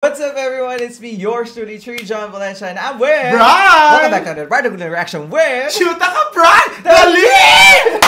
What's up, everyone? It's me, yours truly, Tree John Valencia, and I'm with... Brian! Welcome back to the Radical Reaction with... Shoot ka, Brian! Dali!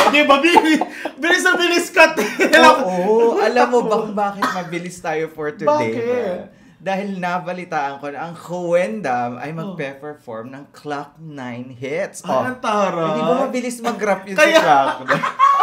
Di ba, bilis, bilis na bilis ka, Oo, alam mo ba kung bakit mabilis tayo for today? Bakit? Dahil nabalitaan ko na ang Huwendam ay Oh. magpe-perform ng Clock 9 hits. Ay, ang taray. Hindi ba mabilis mag-rap yun Kaya- sa Clock 9?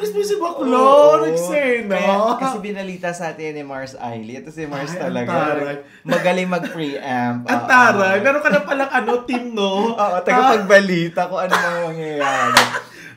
Para pa, para bilis bilis ba ko, Oo. Eksena. Kaya, kasi binalita sa atin ni Mars Ailey. Ito si Mars Ay, talaga. taray. Magaling mag-preamp. Ang Oo. taray. Meron ka na palang ano, team, no? Oo, tagapagbalita kung ano mga mangyayari.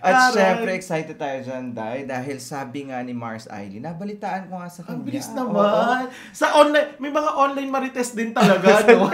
At Taray. syempre, excited tayo dyan, Day, dahil sabi nga ni Mars Ailey, nabalitaan ko nga sa kanya. Ang bilis Oo. naman. Sa online, may mga online marites din talaga, no?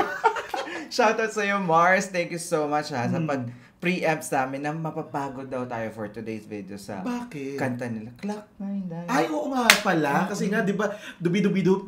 Shoutout sa'yo, Mars. Thank you so much ha, sa Hmm. pag preamp sa amin na mapapagod daw tayo for today's video sa Bakit? kanta nila. Clock 9, Day. Ay, oo nga pala. Kasi nga, di ba, dubi-dubi-dup.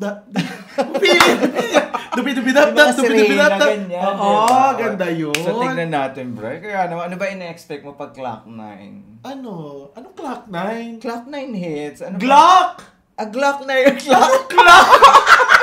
Dubi-dubi-dup Yung mga da. Dubi-dubi-dup sirena, da. ganyan, Oo, ganda yun. So, tignan natin, bro. Kaya naman, ano ba ina-expect mo pag Clock 9? Ano? Anong clock 9? Clock 9 hits. Ano? Glock! Ah, Glock 9. Clock. Clock!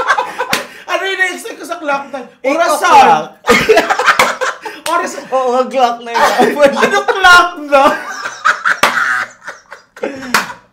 ano yung na-expect ko sa clock 9? Eight Orasan! Oo, nga, Glock 9. Ano clock na?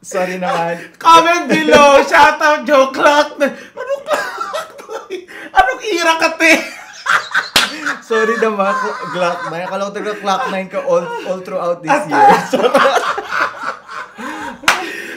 Sorry naman. Comment below! Shout out Joe Clock na. Anong clock na? Anong ira ka, te? Sorry naman, Glock 9. Akala ko taga Clock 9 ka all, all throughout this year.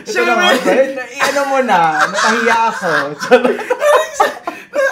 Ito naman, na- ano mo na, napahiya ako.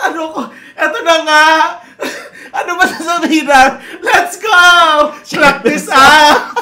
ano ko? Eto na nga! Ano ba sasabihin na? Let's go! Shut this out!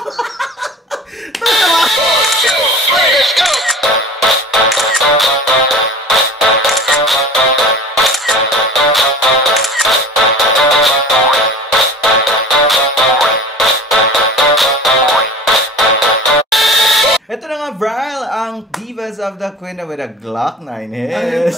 Ito na nga, of the Queen with a Glock 9 eh. is.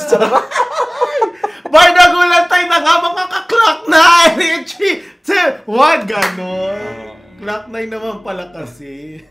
Bar, nagulan tayo na nga mga ka-Glock 9! Wag ganon. Glock 9 naman pala kasi.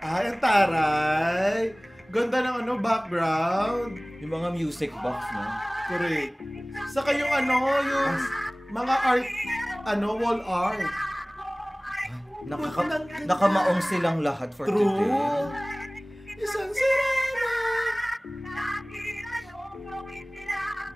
Ah. Ay, ang taray. Ganda ng ano, background. Yung mga music box, no? Correct. Saka yung ano, yung ah. mga art, ano, wall art. Nakaka nakamaong silang lahat for True. today. Isang sirena.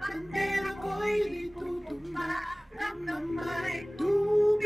Hindi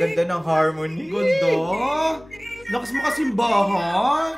Ganda ng harmony. Ganda. Lakas mo kasimbahan.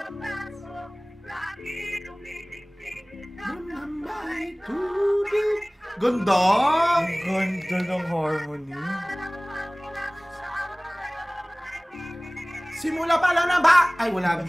Namnamay tubig. Ganda. Ganda ng harmony. Simula pa lang na ba? Ay, wala na.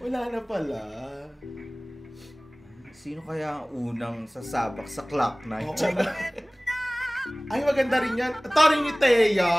wala na pala. Sino kaya ang unang sasabak sa Clock 9? Oo. Ay, maganda rin yan. Ito rin ni Thea.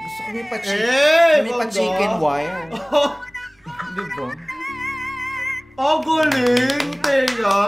Gusto ko may pa-chicken. Eh, may pa-chicken wire. Di ba? Oh, galing, Thea.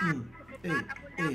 Hmm. Eh, eh.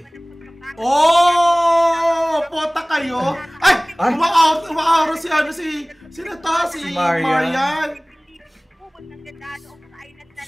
Oh, pota kayo. Ay, umaaw, umaaw si ano si sino to? Si, Si Marian. Marian.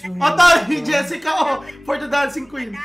Oh, to, to? ni Jessica, oh, for the Dancing Queen.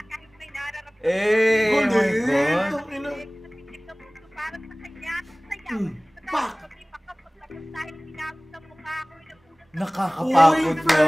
Eh, oh my Galing. God. Hmm. Pak. Nakakapagod na.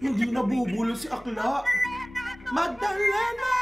Hindi nabubulol si Akla. Magdalena!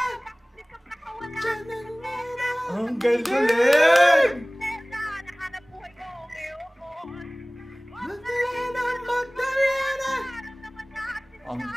Ang galing!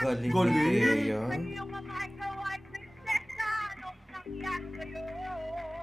Galing, Galing. ni Thea.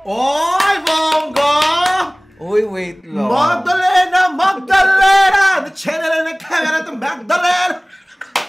Oy, bongga! Uy, wait lang. Magdalena! Magdalena! Na-channel na camera to Magdalena!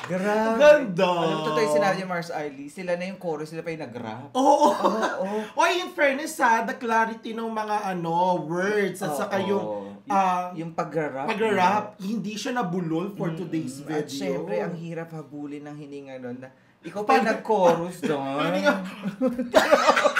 Grabe. Ganda. Alam to tayo sinabi ni Mars Ailey, sila na yung chorus, sila pa yung nag-rap. Oo. Oo. Oy, in fairness ha, the clarity ng mga ano, words at saka Oo. yung ah, yung pag-rap. pag-rap, hindi siya nabulol for Mm, today's video. At syempre, ang hirap habulin ng hininga nun na ikaw pa yung nag-chorus doon.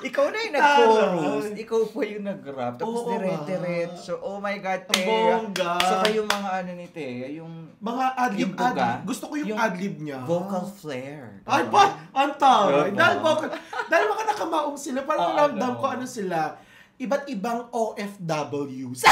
Ikaw na yung nag-chorus. Ikaw pa yung nag-rap. Tapos Oo dire-diretso. Oh my God, Ang Thea. bongga. Saka yung mga ano ni Thea, yung Mga adlib, Yung buga. adlib. Gusto ko yung, Yung adlib niya. vocal flair. Ay ba? Ang taray. Dahil vocal. Dahil mga nakamaong sila. Parang Oo, ramdam ano. ko ano sila. Iba't ibang OFWs.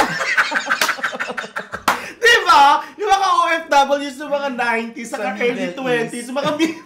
Di ba? Yung mga OFWs ng mga 90s, saka Sa early Middle 20s, yung mga mid-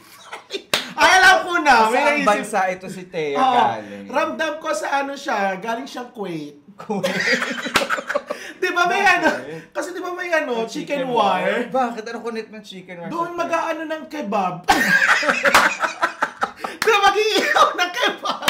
Ay, alam ko na. May Saan naisip- bansa ito si Thea Oo. galing? ramdam ko sa ano siya, galing siyang Kuwait. Kuwait. Di ba may ano? Kasi di ba may ano, chicken wire? Bakit? Ano connect ng chicken wire? Doon sa mag-aano ng kebab. Doon mag-iihaw ng kebab.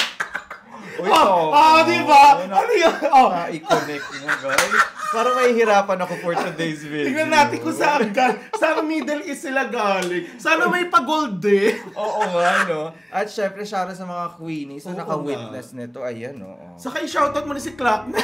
Uy, Oh, oh, di ba? Ano yun? Oh, i-connect mo, guys. Parang mahihirapan ako for today's video. tingnan natin kung saan, gal saan Middle East sila galing. Sana may pa-gold eh. Oo nga, no? At syempre, shoutout sa mga queenies Oo na naka-witness nito. Ayan, oo. Saka i-shoutout mo na si Clark na.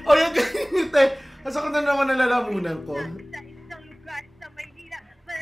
o yung ganito eh. Asa ko na naman nalalamunan ko. Sa isang lugar sa Maynila.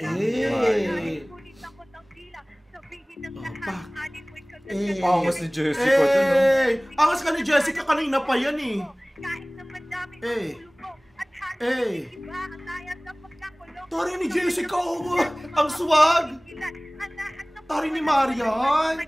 Eh. Ngunit ako ng tila. Sabihin ng Oh, lahat. Alin mo'y Eh. Pangas ni Jessica dun, no? Eh, angas ka ni Jessica kanina pa yan eh. Eh. Eh. Tari ni Jessica, oh, ang swag. Ang ng Tari ni Marian.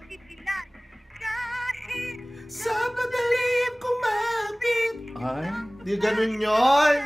Sa padalim kumapit. Ay, Di ganun yun.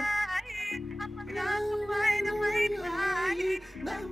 ang mga sumay na may lahi. ng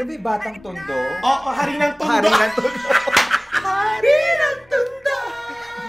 yung may batang tondo. Oo, oh, hari ng tundo. Hari ng tondo. Hari ng tundo.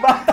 ano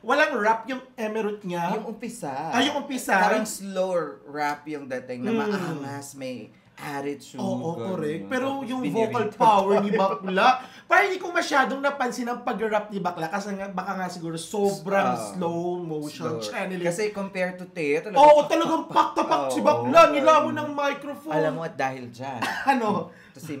walang rap yung emerald niya. Yung umpisa. Ah, yung umpisa? Parang slow rap yung dating na Mm. maangas, may attitude. Oo, ganun. correct. Pero Tapos yung vocal power ni Bakla, parang hindi ko masyadong napansin ang pag-rap ni Bakla kasi nga, baka nga siguro sobrang Ah, slow motion slow. channeling. Kasi compared to Teo, talaga. Oo, talagang pak tapak si Bakla. Nilamon ganun. ng microphone. Alam mo, at dahil dyan, Ano? To si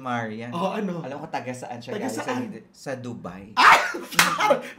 Marian. Oo, ano? Alam ko, taga saan siya Taga saan? Sa, sa Dubai. Ay!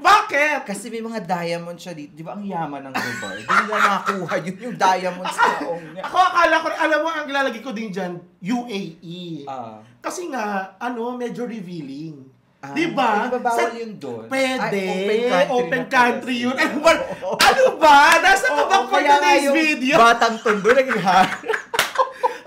Bakit? Kasi may mga diamond siya dito. Di ba ang yaman ng Dubai? Doon niya nakuha yun yung diamond sa taong niya. Ako akala ko, alam mo, ang lalagay ko din dyan, UAE. Ah. Kasi nga, ano, medyo revealing. Ah, Di ba? Bawal Sa- yun doon? Pwede. Ay, open country, pala yun. siya. Ano ba? ano ba? Nasa Oo, ba kaya nga today's yung video? Batang tondo naging har.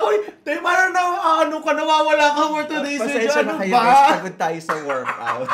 Oy, tayo parang na, ano ka, nawawala ka for today's video. Pasensya Ano kayo ba? guys, pagod tayo sa workout.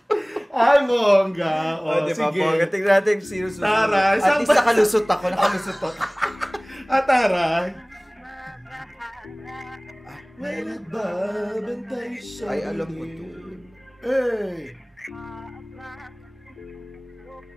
Ay, bongga. O, O, di ba sige. po? Tingnan natin yung sino susunod. Tara, At least nakalusot ako, nakalusot ako. At tara. May nagbabantay sa Ay, alam ko to. Eh.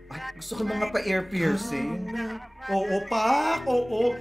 Ay, gusto ko mga pa-ear piercing. Oo, pa. Oo.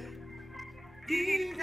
Eh.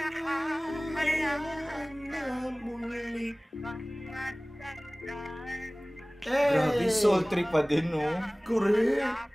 Grabe, sultry pa din, no? Correct.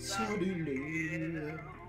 Suddenly.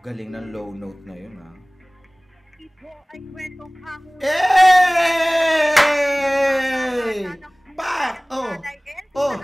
Galing ng low note na yun, ha? Eh! Pak! Oh! Oh!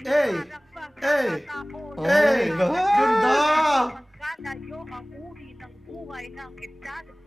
Eh! Eh! Oh Eh! God! Ganda! Buhay ng.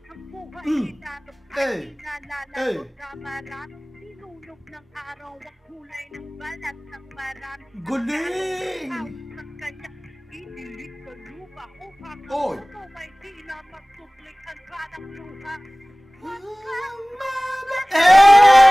Ang buhay Mm. ni Eh. ay pinalalagot Eh. sa marami. Sinunog ng araw ang kulay ng balat ng marami. Galing! Ang ng kanya inilig sa lupa upang ang Oy. puso may tila magsuplik ang kanang luha.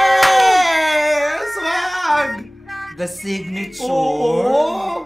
Eh! Swag! The signature. Oo! Kaabang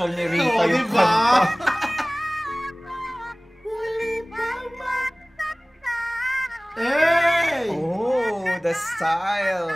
social ni Rita Oo, yung diba? kanta. Hey! Oh, the style.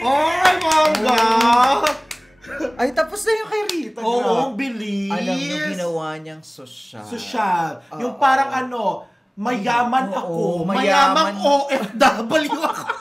Oh, my mangga! Ay, tapos na yung kay Rita. Oo, grabe. ang bilis. Alam niyo, ginawa niyang social. Social. Yung Oo. parang ano, mayaman Oo, ako. mayaman. Mayamang OFW ako.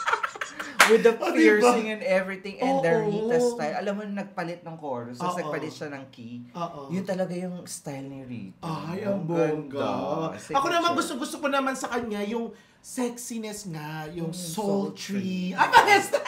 With the Oh, diba? piercing and everything and the Oo. Rita style. Alam mo, nagpalit ng chorus. Tapos Oo. nagpalit siya ng key. Oo. Yun talaga yung style ni Rita. Ay, ang bongga. Ako naman Signature. gusto gusto ko naman sa kanya yung sexiness nga, yung Mm, sultry. Ah, pares na.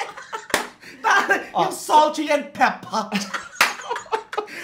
yung sultry and pepper.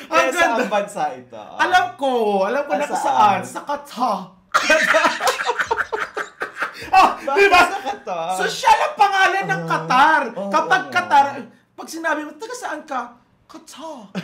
ang ganda. saan bansa ito? Alam ko, alam ko Ah, na saan. Sa Qatar. Oh, di ba? Sa Qatar? Social ang pangalan ng Oo. Qatar. Oo, Kapag oo. Qatar, pag sinabi mo, taga saan ka? Qatar.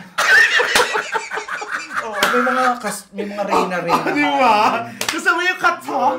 Oo, may mga kas, may mga reyna-reyna. di ba? Gusto mo yung Qatar?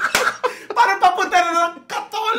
Parang papunta na ng Qatar.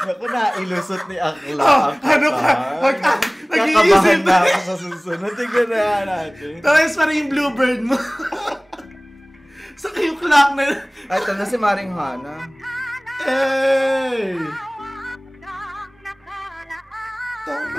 Naku na, ilusot ni Akla. Oh, ano ka? Mag- ah, nag-iisip na na. ako sa susunod. Tingnan na natin. Tapos parang yung bluebird mo. Saka yung clock na Ay, ito na si Maring Hana. Hey!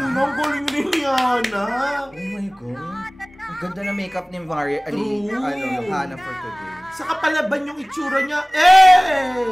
Ang galing ni Rihanna. Oh my God. Ang ganda na makeup ni Mari, ani, True. ano, Hana for today. Saka palaban yung itsura niya. Hey!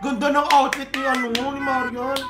Ganda ng outfit ni ano, ni Marian.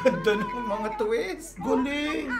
Ganda ng mga twist. Galing.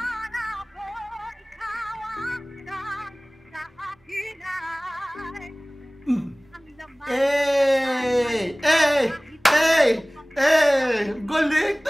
Hey! Hey! Hey! Hey! Galing!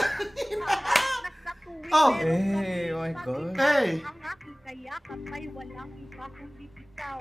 Oh. Hey, oh my God. Hey! Ang aking kayakap ay walang iba kundi ikaw.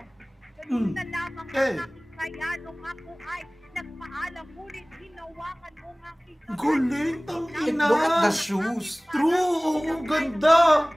Ganun na lamang Eh. ang aking kaya nung ako ay nagpaalam ngunit hinawakan mo ang aking kamay. Galing! Tang ina! Look at the shoes. True! Oo, ganda!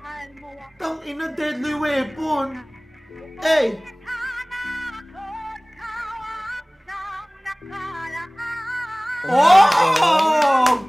Tang ina, deadly weapon! Hey! Oh!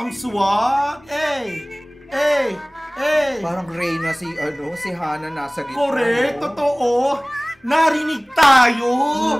Ang swag! Hey! Hey! Hey! Parang Reyna si, ano, si Hana nasa gitna. Correct! Totoo! Narinig tayo!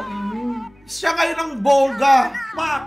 Mm-mm. Siya kayo ng bongga! Pak!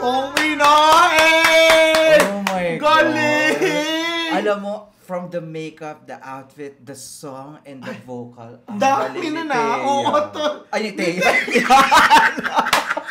Oh, ina! Hey! Oh my Galing! God. Alam mo, from the makeup, the outfit, the song, and the vocal. ang Dami na na. Oo, to. Ay, ni Thea.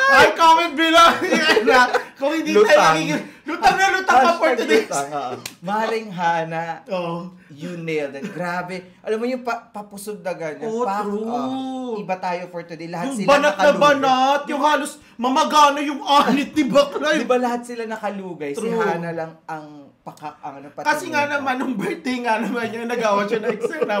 Ay, comment below! na, kung hindi tayo Lutang. nakikita. Lutang na lutang ka for today's. lutang, ah. Maring Hana, Oh. you nailed it. Grabe. Alam mo yung pa papusog na ganyan. Oh, Pa- true. ah, iba tayo for today. Lahat Yung sila banat na nakalugay. banat, yung halos mamagana yung anit ni bakla. Di ba lahat sila nakalugay? Si True. Hana lang ang paka, ang ano, Kasi nga naman, nung birthday nga naman niya, nagawa siya ng exam na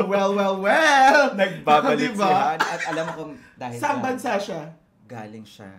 well, well, well. Nagbabalik Diba? si Hana. At alam mo kung dahil saan, bansa siya? galing siya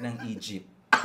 ng Egypt.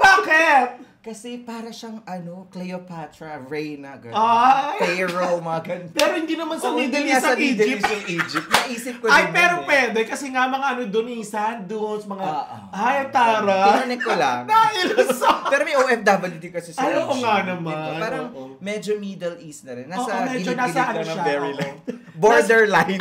Bakit? Kasi para siyang ano, Cleopatra, Reyna, gano'n. Ay! Pharaoh, mga ganun. Pero hindi naman sa Oh, Middle East ang sa Middle Egypt. East yung Egypt. Naisip ko Ay, pero eh. pwede. Kasi nga mga ano, Donisan, Dunes, mga... Ah, ah. Ay, tara. Tinanik ko lang. Nailusa. Pero may OFW din kasi sa oo Egypt, nga naman, Parang oo. medyo Middle East na rin. Nasa Oo, medyo gilid-gilid nasa ano siya, very long. Borderline.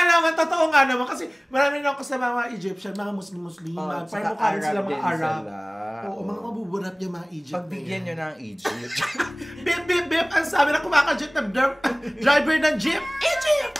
Nga naman, totoo nga naman. Kasi marami na ako sa mga Egyptian, mga Muslim-Muslim. Oh, mga parang mukha rin sila mga Arab. sila. Oo, mga mabuburat yung mga Egypt. Pagbigyan nyo ng Egypt. Bip, bip, bip! Ang sabi na kumakajet ng dr- driver ng jeep. Egypt!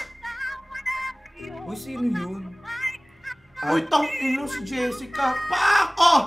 Uy, sino yun? Uy, tang ino si Jessica. Pak! Oh!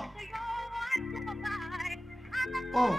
Oh!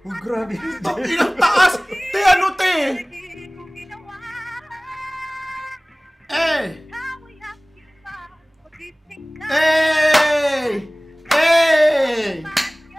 Uy, grabe. Tang ino taas! Te, ano te? Eh! Eh! Eh!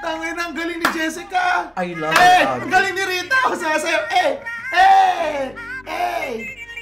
Tangin ang galing ni Jessica! I love Eh! it. Ang galing ni Rita! Ako sasayaw! Eh! Eh! Eh!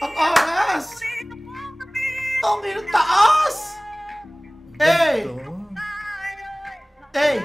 Ang angas! Tangin ang taas! Eh! Eh!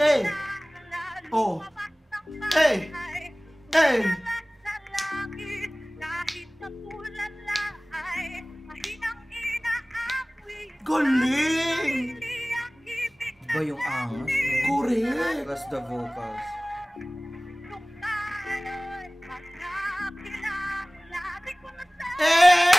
Eh! Oh! Eh! Eh! Galing! Iba yung angas? Correct! Plus the vocals.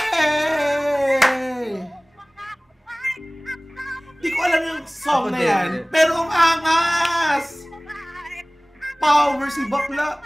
Eh! Di ko alam yung song Ako na yan. din. Pero ang angas! Power si bakla.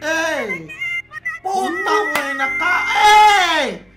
Eh! Putang ina ka! Eh!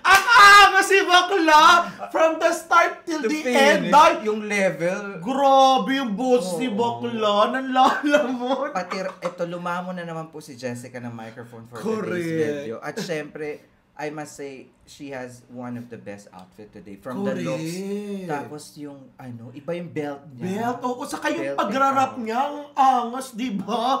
Ang angas si bakla! From the start till The the, end. Dahil yung level. Grabe yung boss ni Oo. bakla. Nanlalamon. Pati, eto, lumamo na naman po si Jessica ng microphone for Correct. today's video. At syempre, I must say, she has one of the best outfit today. From the looks, Correct. tapos yung, ano, iba yung belt niya. Belt, oo. Saka yung pagrarap niya, ang angas, di ba?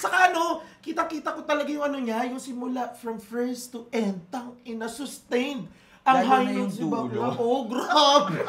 Saka ano, kita-kita ko talaga yung ano niya, yung simula from first to end, tang ina, sustained. Ang Lalo high notes Bakla. dulo. Oo, grabe.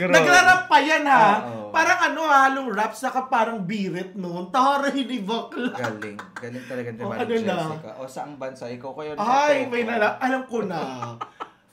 Grabe. Nagrarap pa yan ha. Oo. Parang ano, halong rap, saka parang birit noon. Taray ni Bakla. Galing. Galing talaga ni O, Maria ano na? Jessica. O saang bansa? Ikaw kayo Ay, may nala. Alam ko na.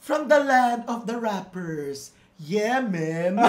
From the land of the rappers, Yemen.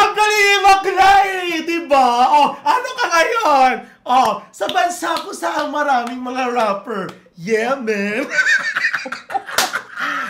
Ang galing ni Bakla eh, di ba? Oh, ano ka ngayon? Oh, sa bansa ko saan maraming mga rapper, Yemen.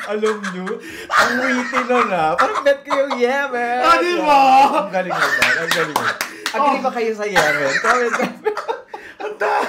Alam nyo, ang witty nun ah. Parang bet ko yung Yemen. Ah, di ba? Ang galing mo ba? Ang galing mo. Agree ba kayo sa Yemen? Comment.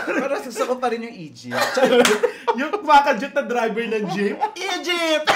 Pero gusto ko pa rin yung Egypt. Yung makajut na driver ng jeep, Egypt!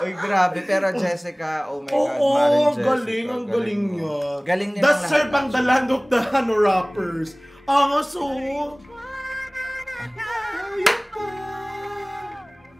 Uy, grabe. Pero Jessica, oh my God. Oo, Jessica, galing, ang galing niya. Galing niya The ng lahat, serve ang the land of the ano, rappers. Angas oh.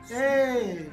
Hey.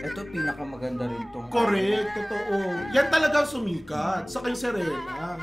Ito, pinakamaganda rin tong... Correct, totoo. Yan talagang sumikat. Sa kay Serena.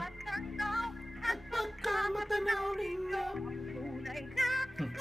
At pagkamatanaw ninyo.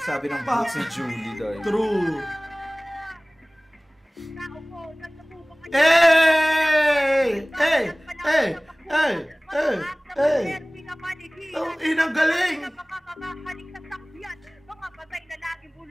Sabi ng Pa- boot si Julie dahil. True. Hey! Hey! Hey! Hey! Hey! Hey! Ang inang galing!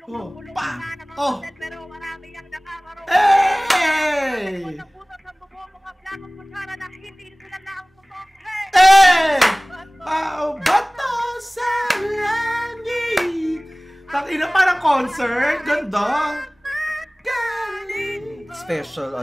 Oh, pa! Oh!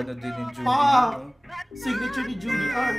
Ano din ni Julie. Ah. no? Signature ni Julian.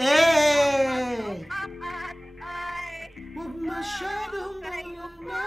Eh! Huwag masyadong malala.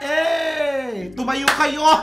Eh! Tumayo kayo!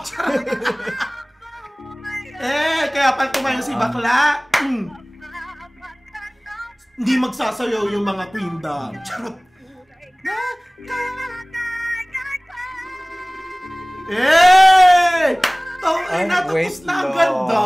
eh! Kaya pala tumayo si bakla. Mm. Hindi magsasayaw yung mga queen dam. Charot. Eh! Ina, wait tapos na ang ganda.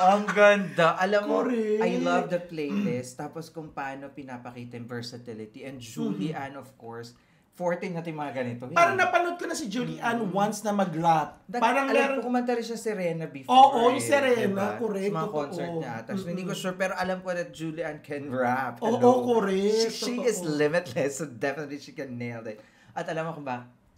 Ang ganda. Alam mo, Correct. I love the playlist. Tapos kung paano pinapakita yung versatility. And Julie Mm-hmm. Of course, 14 natin mga ganito. Parang napanood ko na si Julianne once na mag-rap. That, Parang alam meron... ko kumanta rin siya Serena before. Oo, yung eh, Serena, diba? correct, Sa mga concert niya ata. So, hindi ko sure, pero alam ko that Julianne can rap. Oo, Hello. correct, She, she is limitless, so definitely she can nail it. At alam mo kung ba,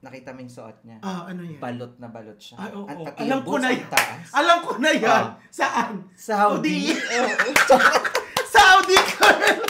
nakita mo yung suot niya. Ah, ano yan? Balot na balot siya. Ay, oo. At pati Alam ko na yan. taas. Alam ko na yan. Ah. Saan? Saudi. Saudi girl!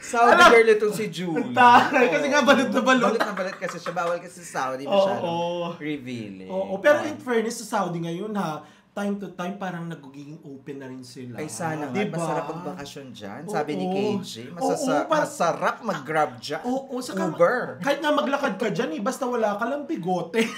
Saudi Alam- girl itong si Julie. Taray, kasi Oo. nga balot na balot. Balot na balot kasi siya. Bawal kasi sa Saudi masyadong revealing. Oo, pero Ah. in fairness sa Saudi ngayon ha, time to time parang nagiging open na rin sila. Ay sana nga, Diba? masarap magbakasyon dyan. Oo. Sabi ni KJ, masasa- Oo, par- masarap mag-grab dyan. Oo, saka Uber. kahit nga maglakad ka dyan eh, basta wala ka lang bigote.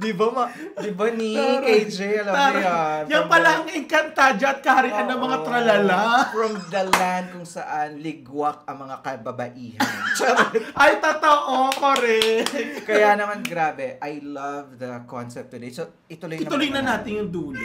Di ba, ma- di ba ni Taray. KJ, alam mo yan? Yan pala ang inkantadya at kaharian ng mga tralala. From the land kung saan ligwak ang mga kababaihan. Ay, totoo, correct. Kaya naman, grabe, I love the concept today. So, ituloy, Ituloy na naman natin yung dulo.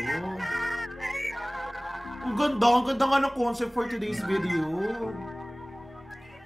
Ang ganda, ang ganda nga ng concept for today's video.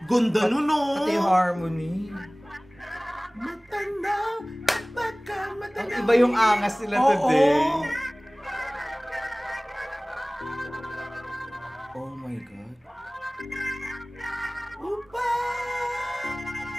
Ganda nun, no? Pati yung harmony. Matanda, Baka Ang iba yung angas nila today. Oh my God. Upa!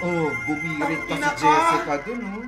Oh, bumirit pa si Jessica dun, oh.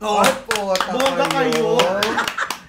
Oh, po, Bongga kayo.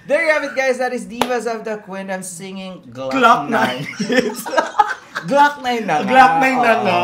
There you have it, guys. That is Divas of the Queen. I'm singing Glock, Night. 9. Glock 9 na nga. Glock 9 na nga.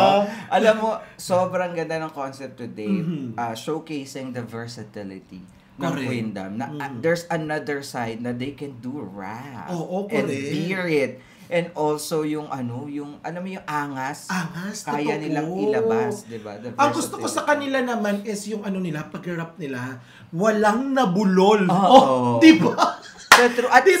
Alam mo, sobrang ganda ng concept today. Mhm. uh, showcasing the versatility ng Correct. Queendom. Na, uh, Mhm. there's another side na they can do rap. Oo, And correct. beer it. And also yung ano, yung, alam mo yung angas. Angas, Kaya totoo. nilang ilabas, di ba? Ang gusto ko sa kanila naman is yung ano nila, pag-rap nila, walang nabulol. Oo. Oh, di ba? Pero, at Diba?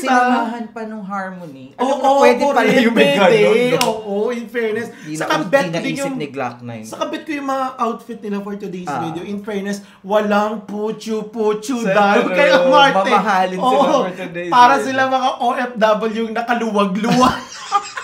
sinamahan pa nung harmony. Mo, Oo, pwede pala correct, yung may pwede. ganun, no? Oo, in fairness. Di Sa na, bet di din yung... ni Glock 9. Sa kabit ko yung mga outfit nila for today's Ah. video. In fairness, walang puchu-puchu dahil true. kay Marte. Mamahalin sila for today's Para video. sila mga OFW yung nakaluwag-luwag.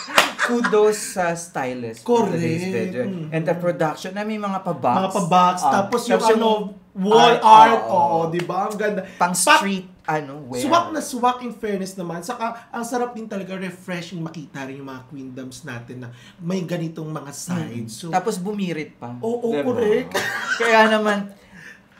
kudos sa stylist Correct. Mhm. And the production na may mga pa-box. mga pa-box. Ah, tapos yung tapos ano, wall art. oo. Oo, di ba? Ang ganda. Pang Pa- street, ano, wear. Swak na swak in fairness naman. Saka, ang sarap din talaga refreshing makita rin yung mga queendoms natin na may ganitong mga sides. So, Tapos bumirit pa. Oo, Diba? correct. Kaya naman,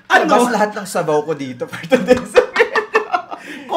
Ano? labas lahat ng sabaw ko dito for today's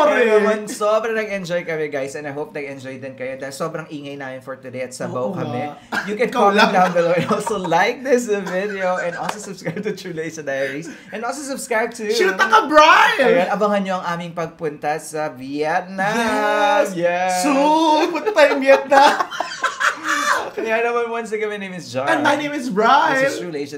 Kaya naman, correct. sobrang nag-enjoy kami guys and I hope nag-enjoy din kayo dahil sobrang ingay namin for today at sabaw Oo kami. You can Ikaw comment lang. down below and also like this video and also subscribe to True Lace Diaries and also subscribe to... Shoot ka, Brian! Ayan, abangan nyo ang aming pagpunta sa Vietnam. Yes! Yes! Soon! Punta tayong Vietnam! Kaya naman, once again, my name is John. And my name is This Brian! is True Lace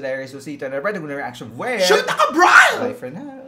Diaries. We'll see you to another brand new reaction where... Shoot ka, Brian! Bye for now.